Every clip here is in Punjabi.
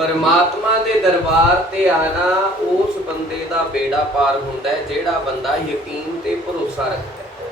ਪਰਮਾਤਮਾ ਦੇ ਦਰਬਾਰ ਤੇ ਆਣਾ ਉਸ ਬੰਦੇ ਦਾ ਬੇੜਾ ਪਾਰ ਹੁੰਦਾ ਹੈ, ਜਿਹੜਾ ਬੰਦਾ ਯਕੀਨ ਤੇ ਭਰੋਸਾ ਰੱਖਦਾ ਹੈ।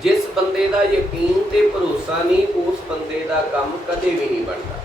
ਜਿਸ ਬੰਦੇ ਦਾ ਯਕੀਨ ਤੇ ਭਰੋਸਾ ਨਹੀਂ, ਉਸ ਬੰਦੇ ਦਾ ਕੰਮ ਕਦੇ ਵੀ ਨਹੀਂ ਬਣਦਾ।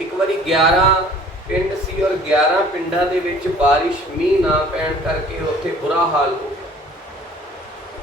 ਇੱਕ ਵਾਰੀ 11 ਪਿੰਡ ਸੀ ਔਰ 11 ਪਿੰਡਾਂ ਦੇ ਵਿੱਚ ਬਾਰਿਸ਼ ਮੀਂਹ ਨਾ ਪੈਣ ਕਰਕੇ ਉੱਥੇ ਬੁਰਾ ਹਾਲ ਹੋ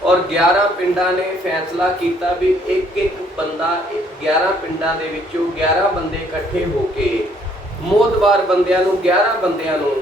ਔਰ 11 ਪਿੰਡਾਂ ਨੇ ਫੈਸਲਾ ਕੀਤਾ ਵੀ ਇੱਕ ਇੱਕ ਬੰਦਾ ਇੱਕ 11 ਪਿੰਡਾਂ ਦੇ ਵਿੱਚੋਂ 11 ਬੰਦੇ ਇਕੱਠੇ ਹੋ ਕੇ ਮੋਦਵਾਰ ਬੰਦਿਆਂ ਨੂੰ 11 ਬੰਦਿਆਂ ਨੂੰ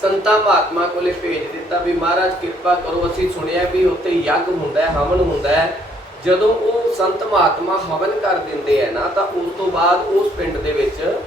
ਸੰਤਾਂ ਮਹਾਤਮਾ ਕੋਲੇ ਭੇਜ ਦਿੱਤਾ ਵੀ ਮਹਾਰਾਜ ਕਿਰਪਾ ਕਰੋ, ਅਸੀਂ ਸੁਣਿਆ ਵੀ ਉੱਥੇ ਯੱਗ ਹੁੰਦਾ ਹੈ, ਹਵਨ ਹੁੰਦਾ ਹੈ। ਜਦੋਂ ਉਹ ਸੰਤ ਮਹਾਤਮਾ ਹਵਨ ਕਰ ਦਿੰਦੇ ਆ ਨਾ, ਤਾਂ ਉਸ ਤੋਂ ਬਾਅਦ ਉਸ ਪਿੰਡ ਦੇ ਵਿੱਚ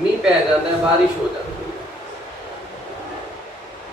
ਮੀਂਹ ਪੈ ਜਾਂਦਾ ਹੈ ਬਾਰਿਸ਼ ਹੋ ਜਾਂਦੀ ਹੈ।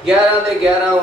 11 ਦੇ 11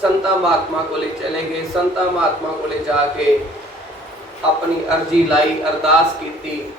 ਸੰਤਾਂ ਮਹਾਤਮਾ ਕੋਲੇ ਚਲੇ ਗਏ ਸੰਤਾਂ ਮਹਾਤਮਾ ਕੋਲੇ ਜਾ ਕੇ ਆਪਣੀ ਅਰਜੀ ਲਾਈ, ਅਰਦਾਸ ਕੀਤੀ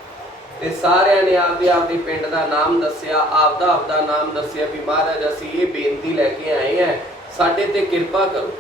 ਤੇ ਸਾਰਿਆਂ ਨੇ ਆਪਦੇ ਆਪਦੇ ਪਿੰਡ ਦਾ ਨਾਮ ਦੱਸਿਆ, ਆਪਦਾ ਆਪਦਾ ਨਾਮ ਦੱਸਿਆ ਵੀ ਮਹਾਰਾਜ, ਅਸੀਂ ਇਹ ਬੇਨਤੀ ਲੈ ਕੇ ਆਏ ਹਾਂ, ਸਾਡੇ ਤੇ ਕਿਰਪਾ ਕਰੋ।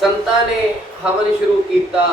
ਸੰਤਾਂ ਨੇ ਹਵਨ ਸ਼ੁਰੂ ਕੀਤਾ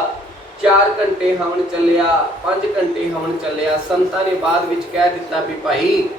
4 ਘੰਟੇ ਹਵਨ ਚੱਲਿਆ 5 ਘੰਟੇ ਹਵਨ ਚੱਲਿਆ, ਸੰਤਾਂ ਨੇ ਬਾਅਦ ਵਿੱਚ ਕਹਿ ਦਿੱਤਾ ਵੀ ਭਾਈ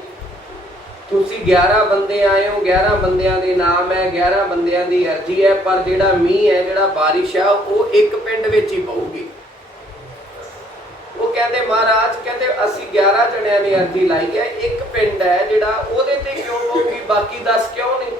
ਤੁਸੀਂ 11 ਬੰਦੇ ਆਏ ਹੋ 11 ਬੰਦਿਆਂ ਦੇ ਨਾਮ ਹੈ 11 ਬੰਦਿਆਂ ਦੀ ਅਰਜੀ ਹੈ, ਪਰ ਜਿਹੜਾ ਮੀਂਹ ਹੈ, ਜਿਹੜਾ ਬਾਰਿਸ਼ ਆ ਉਹ ਇੱਕ ਪਿੰਡ ਵਿੱਚ ਹੀ ਪਊਗੀ। ਉਹ ਕਹਿੰਦੇ, ਮਹਾਰਾਜ, ਕਹਿੰਦੇ ਅਸੀਂ 11 ਜਣਿਆਂ ਦੀ ਅਰਜੀ ਲਾਈ ਹੈ, ਇੱਕ ਪਿੰਡ ਹੈ ਜਿਹੜਾ ਉਹਦੇ ਤੇ ਕਿਉਂ ਪਊਗੀ, ਬਾਕੀ 10 ਕਿਉਂ ਨਹੀਂ?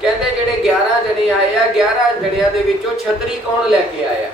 ਕਹਿੰਦੇ, ਜਿਹੜੇ 11 ਜਣੇ ਆਏ ਆ 11 ਜਣਿਆਂ ਦੇ ਵਿੱਚੋਂ ਛਤਰੀ ਕੌਣ ਲੈ ਕੇ ਆਇਆ?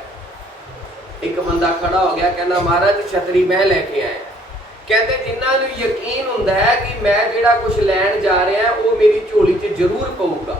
ਇੱਕ ਬੰਦਾ ਖੜਾ ਹੋ ਗਿਆ, ਕਹਿੰਦਾ, ਮਹਾਰਾਜ, ਛਤਰੀ ਮੈਂ ਲੈ ਕੇ ਆਇਆ। ਕਹਿੰਦੇ ਜਿਨ੍ਹਾਂ ਨੂੰ ਯਕੀਨ ਹੁੰਦਾ ਹੈ ਕਿ ਮੈਂ ਜਿਹੜਾ ਕੁਝ ਲੈਣ ਜਾ ਰਿਹਾ ਉਹ ਮੇਰੀ ਝੋਲੀ 'ਚ ਜ਼ਰੂਰ ਪਊਗਾ।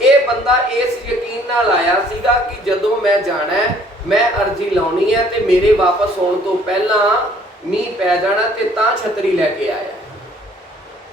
ਇਹ ਬੰਦਾ ਇਸ ਯਕੀਨ ਨਾਲ ਆਇਆ ਸੀਗਾ ਕਿ ਜਦੋਂ ਮੈਂ ਜਾਣਾ ਹੈ, ਮੈਂ ਅਰਜੀ ਲਾਉਣੀ ਹੈ ਤੇ ਮੇਰੇ ਵਾਪਸ ਆਉਣ ਤੋਂ ਪਹਿਲਾਂ ਮੀਂਹ ਪੈ ਜਾਣਾ ਤੇ ਤਾਂ ਛਤਰੀ ਲੈ ਕੇ ਆਇਆ।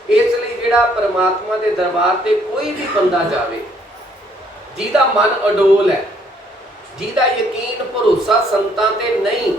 ਇਸ ਲਈ ਜਿਹੜਾ ਪਰਮਾਤਮਾ ਦੇ ਦਰਬਾਰ ਤੇ ਕੋਈ ਵੀ ਬੰਦਾ ਜਾਵੇ ਜਿਹਦਾ ਮਨ ਅਡੋਲ ਹੈ ਜਿਹਦਾ ਯਕੀਨ ਭਰੋਸਾ ਸੰਤਾਂ ਤੇ ਨਹੀਂ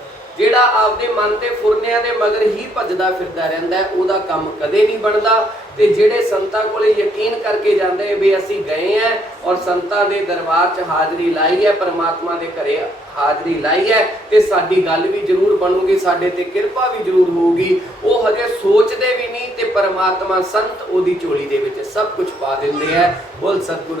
ਜਿਹੜਾ ਆਪਦੇ ਮਨ ਤੇ ਫੁਰਨਿਆਂ ਦੇ ਮਗਰ ਹੀ ਭੱਜਦਾ ਫਿਰਦਾ ਰਹਿੰਦਾ ਉਹਦਾ ਕੰਮ ਕਦੇ ਨਹੀਂ ਬਣਦਾ। ਤੇ ਜਿਹੜੇ ਸੰਤਾਂ ਕੋਲੇ ਯਕੀਨ ਕਰਕੇ ਜਾਂਦੇ ਵੀ ਅਸੀਂ ਗਏ ਆ ਔਰ ਸੰਤਾਂ ਦੇ ਦਰਬਾਰ 'ਚ ਹਾਜ਼ਰੀ ਲਾਈ ਹੈ, ਪਰਮਾਤਮਾ ਦੇ ਘਰੇ ਹਾਜ਼ਰੀ ਲਾਈ ਹੈ, ਤੇ ਸਾਡੀ ਗੱਲ ਵੀ ਜ਼ਰੂਰ ਬਣੂਗੀ, ਸਾਡੇ ਤੇ ਕਿਰਪਾ ਵੀ ਜ਼ਰੂਰ ਹੋਊਗੀ। ਉਹ ਹਜੇ ਸੋਚਦੇ ਵੀ ਨਹੀਂ ਤੇ ਪਰਮਾਤਮਾ ਸੰਤ ਉਹਦੀ ਝੋਲੀ ਦੇ ਵਿੱਚ ਸਭ ਕੁਝ ਪਾ ਦਿੰਦੇ ਆ ਬੋਲ ਸਤਿਗੁਰ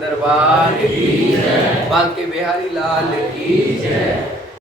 ਦਰਬਾਰ ਕੀ ਜੈ। ਬਾਂਕੇ ਬਿਹਾਰੀ ਲਾਲ ਕੀ ਜੈ।